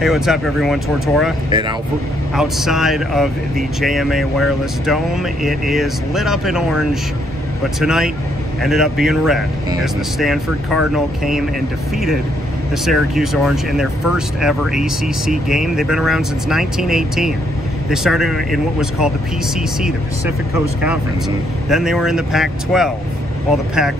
Hey, what's up, everyone? Tortora. And Alford. Outside of the JMA Wireless Dome, it is lit up in orange, but tonight ended up being red as the Stanford Cardinal came and defeated the Syracuse Orange in their first ever ACC game. They've been around since 1918. They started in what was called the PCC, the Pacific Coast Conference. Mm-hmm. Then they were in the Pac 12 well, the pack,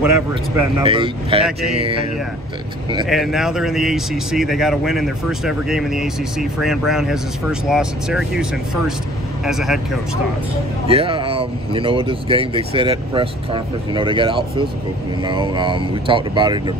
whatever it's been, number eight, pack, pack eight, yeah. and now they're in the ACC. They got a win in their first ever game in the ACC. Fran Brown has his first loss at Syracuse and first as a head coach. Thoughts? Yeah, um, you know, with this game, they said at the press conference, you know, they got out physical. You know, um, we talked about it in the,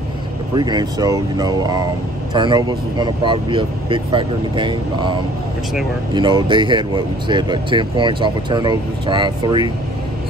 the pregame show. You know, um, turnovers was going to probably be a big factor in the game. Um, Which they were. You know, they had what we said, like ten points off of turnovers, tried three.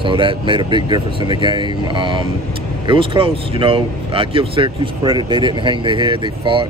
So that made a big difference in the game. Um, it was close, you know. I give Syracuse credit. They didn't hang their head. They fought,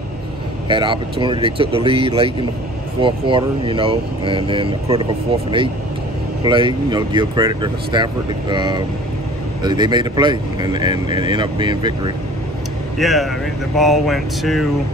had opportunity. They took the lead late in the fourth quarter, you know, and then a critical fourth and eight play, you know, give credit to Stanford. Um, they made the play and, and, and ended up being victory. Yeah, I mean, the ball went to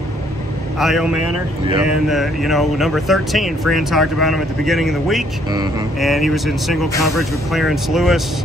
Ayomanor. Yep. And, uh, you know, number 13, Fran talked about him at the beginning of the week. Mm-hmm. And he was in single coverage with Clarence Lewis.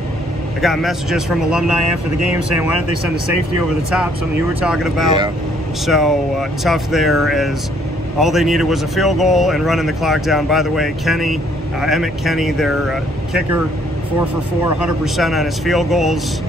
I got messages from alumni after the game saying, why don't they send the safety over the top? Something you were talking about. Yeah. So uh, tough there as all they needed was a field goal and running the clock down. By the way, Kenney, uh, Emmet Kenney, their uh, kicker, four for four, 100% on his field goals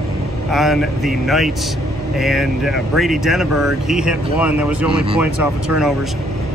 on the night and uh, Brady Denaburg, he hit one. That was the only mm-hmm. points off of turnovers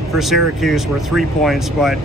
for Syracuse were three points. But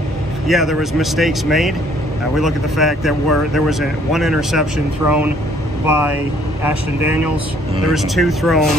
yeah, there was mistakes made. Uh, we look at the fact that were there was a, one interception thrown by Ashton Daniels. Mm-hmm. There was mm-hmm. two thrown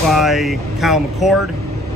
by Kyle McCord,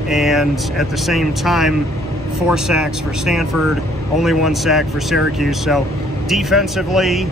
and at the same time, four sacks for Stanford, only one sack for Syracuse. So defensively,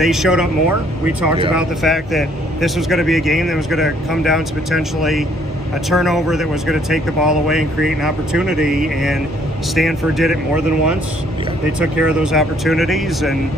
they showed up more. We talked yeah. about the fact that this was going to be a game that was going to come down to potentially a turnover that was going to take the ball away and create an opportunity. And Stanford did it more than once. Yeah. They took care of those opportunities and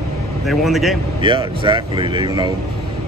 they won the game. Yeah, exactly. They, you know,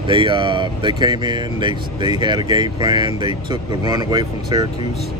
they uh, they came in. They they had a game plan. They took the run away from Syracuse.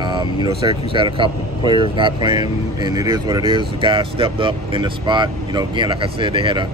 Um, you know, Syracuse had a couple players not playing, and it is what it is. The guys stepped up in the spot. You know, again, like I said, they had a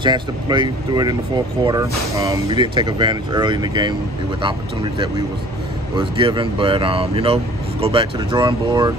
chance to play through it in the fourth quarter. Um, we didn't take advantage early in the game with opportunities that we was was given, but um, you know, just go back to the drawing board.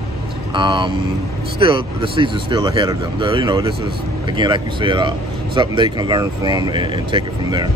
Um, still, the season's still ahead of them. The, you know, this is again, like you said, uh, something they can learn from and, and take it from there.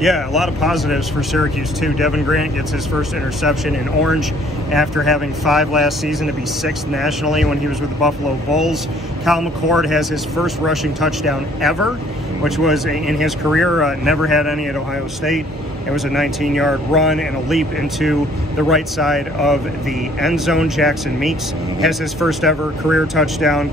Yeah, a lot of positives for Syracuse too. Devin Grant gets his first interception in orange after having five last season to be sixth nationally when he was with the Buffalo Bulls. Kyle McCord has his first rushing touchdown ever which was in his career, uh, never had any at Ohio State. It was a 19 yard run and a leap into the right side of the end zone. Jackson Meeks has his first ever career touchdown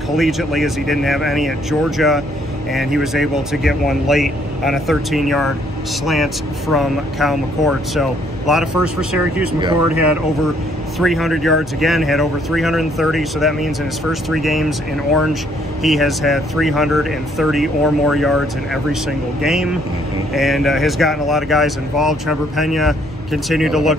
collegiately, as he didn't have any at Georgia, and he was able to get one late on a 13 yard slant from Kyle McCord. So, a lot of firsts for Syracuse. McCord yeah. had over 300 yards again, had over 330. So that means in his first three games in Orange, he has had 330 or more yards in every single game mm-hmm. and uh, has gotten a lot of guys involved. Trebor Peña continued to look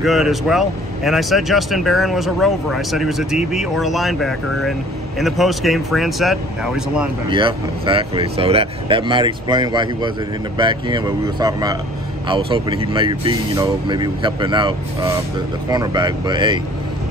good as well. And I said Justin Barron was a rover. I said he was a DB or a linebacker. And in the post game, Fran said now he's a linebacker. Yeah, exactly. So that that might explain why he wasn't in the back end. But we were talking about. I was hoping he may be, you know, maybe helping out uh, the, the cornerback. But hey,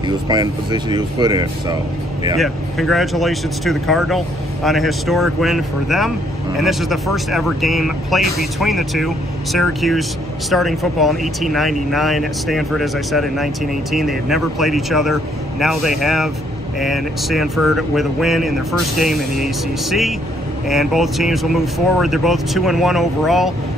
he was playing the position he was put in. So, yeah. Yeah. Congratulations to the Cardinal on a historic win for them. Mm-hmm. And this is the first ever game played between the two. Syracuse starting football in 1899 at Stanford, as I said, in 1918. They had never played each other. Now they have. And Stanford with a win in their first game in the ACC. And both teams will move forward. They're both 2 and 1 overall.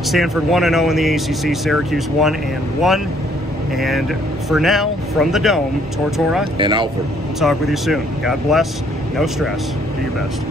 Stanford 1 and 0 in the ACC, Syracuse 1 and 1. And for now, from the Dome, Tortora and Alford. We'll talk with you soon. God bless. No stress. Do your best.